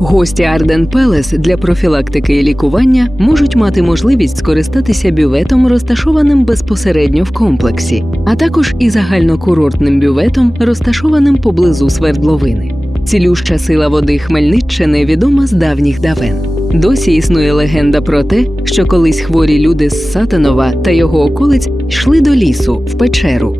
Гості Арден Пелес для профілактики і лікування можуть мати можливість скористатися бюветом, розташованим безпосередньо в комплексі, а також і загальнокурортним бюветом, розташованим поблизу свердловини. Цілюща сила води Хмельниччини відома з давніх давен. Досі існує легенда про те, що колись хворі люди з Сатанова та його околиць йшли до лісу в печеру,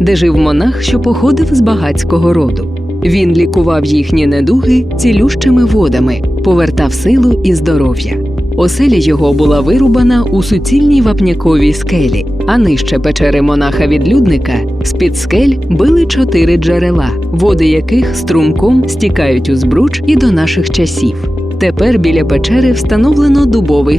де жив монах, що походив з багатського роду. Він лікував їхні недуги цілющими водами, повертав силу і здоров'я. Оселя його була вирубана у суцільній вапняковій скелі, а нижче печери монаха-відлюдника з-під скель били чотири джерела, води яких струмком стікають у збруч і до наших часів. Тепер біля печери встановлено дубовий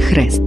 хрест.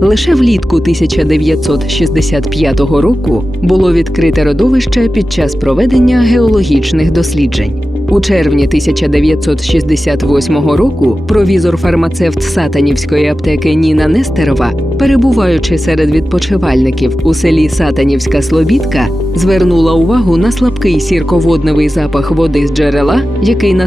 Лише влітку 1965 року було відкрите родовище під час проведення геологічних досліджень. У червні 1968 року провізор-фармацевт Сатанівської аптеки Ніна Нестерова, перебуваючи серед відпочивальників у селі Сатанівська Слобідка, звернула увагу на слабкий сірководневий запах води з джерела, який на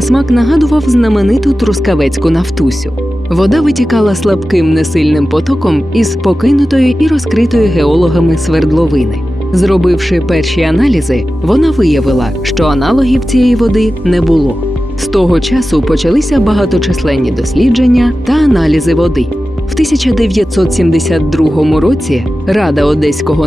смак нагадував знамениту трускавецьку нафтусю. Вода витікала слабким несильним потоком із покинутої і розкритої геологами свердловини. Зробивши перші аналізи, вона виявила, що аналогів цієї води не було. З того часу почалися багаточисленні дослідження та аналізи води. В 1972 році Рада Одеського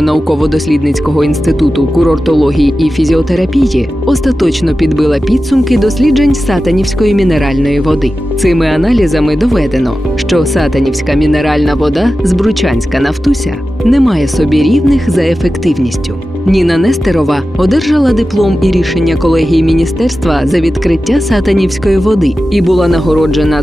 науково-дослідницького інституту курортології і фізіотерапії остаточно підбила підсумки досліджень сатанівської мінеральної води. Цими аналізами доведено, що сатанівська мінеральна вода Збручанська Нафтуся не має собі рівних за ефективністю. Ніна Нестерова одержала диплом і рішення колегії міністерства за відкриття сатанівської води і була нагороджена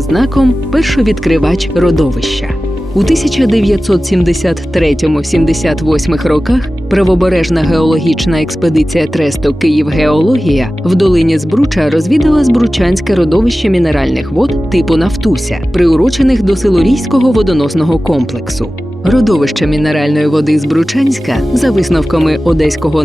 знаком першовідкривач родовища. У 1973-78 роках правобережна геологічна експедиція Тресту Київгеологія в долині Збруча розвідала Збручанське родовище мінеральних вод типу Нафтуся, приурочених до Силурійського водоносного комплексу. Родовище мінеральної води з Бручанська, за висновками Одеського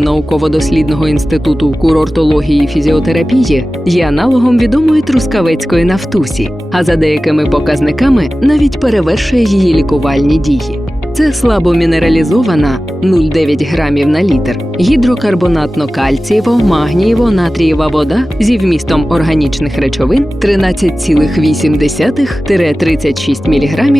науково-дослідного інституту курортології і фізіотерапії, є аналогом відомої трускавецької нафтусі, а за деякими показниками навіть перевершує її лікувальні дії. Це слабо мінералізована 0,9 грамів на літр, гідрокарбонатно-кальцієво, магнієво, натрієва вода зі вмістом органічних речовин 13,8-36 мг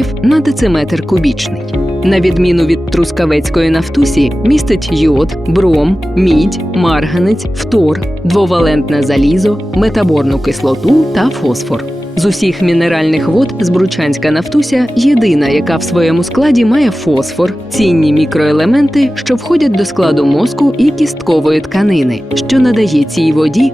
на дециметр кубічний. На відміну від трускавецької нафтусі, містить йод, бром, мідь, марганець, фтор, двовалентне залізо, метаборну кислоту та фосфор. З усіх мінеральних вод збручанська нафтуся єдина, яка в своєму складі має фосфор, цінні мікроелементи, що входять до складу мозку і кісткової тканини, що надає цій воді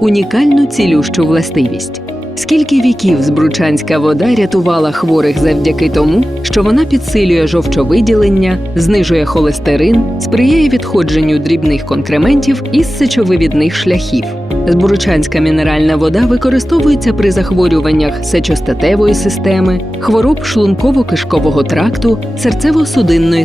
унікальну цілющу властивість. Скільки віків збручанська вода рятувала хворих завдяки тому, що вона підсилює жовчовиділення, знижує холестерин, сприяє відходженню дрібних конкрементів із сечовивідних шляхів. Збручанська мінеральна вода використовується при захворюваннях сечостатевої системи, хвороб шлунково-кишкового тракту, серцево-судинної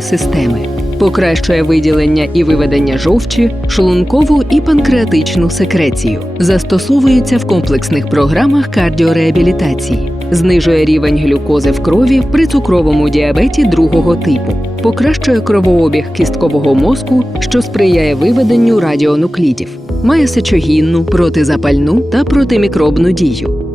системи. Покращує виділення і виведення жовчі, шлункову і панкреатичну секрецію. Застосовується в комплексних програмах кардіореабілітації. Знижує рівень глюкози в крові при цукровому діабеті другого типу. Покращує кровообіг кісткового мозку, що сприяє виведенню радіонуклідів. Має сечогінну, протизапальну та протимікробну дію.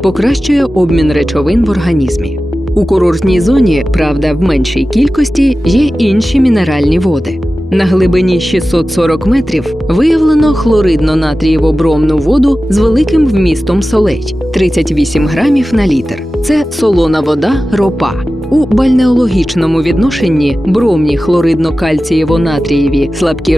Покращує обмін речовин в організмі. У курортній зоні, правда, в меншій кількості є інші мінеральні води. На глибині 640 метрів виявлено хлоридно-натрієво-бромну воду з великим вмістом солей 38 грамів на літр. Це солона вода ропа. У бальнеологічному відношенні бромні хлоридно-кальцієво-натрієві слабкі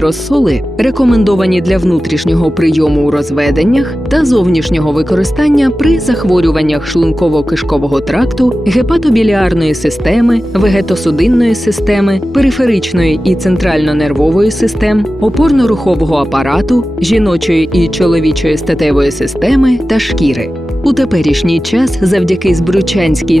розсоли рекомендовані для внутрішнього прийому у розведеннях та зовнішнього використання при захворюваннях шлунково-кишкового тракту, гепатобіліарної системи, вегетосудинної системи, периферичної і центрально-нервової систем, опорно-рухового апарату, жіночої і чоловічої статевої системи та шкіри. У теперішній час, завдяки збручанській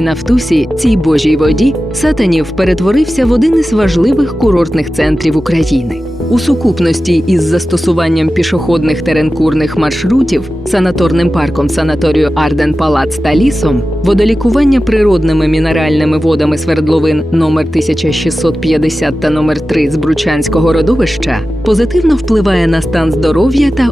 нафтусі, цій божій воді, Сатанів перетворився в один із важливих курортних центрів України. У сукупності із застосуванням пішохідних теренкурних маршрутів, санаторним парком санаторію Арден Палац та лісом, водолікування природними мінеральними водами свердловин номер 1650 та номер 3 з Бручанського родовища позитивно впливає на стан здоров'я та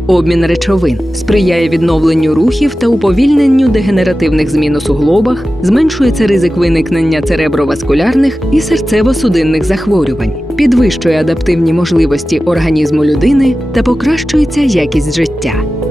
обмін речовин, сприяє відновленню рухів та уповільненню дегенеративних змін у суглобах, зменшується ризик виникнення цереброваскулярних і серцево-судинних захворювань, підвищує адаптивні можливості організму людини та покращується якість життя.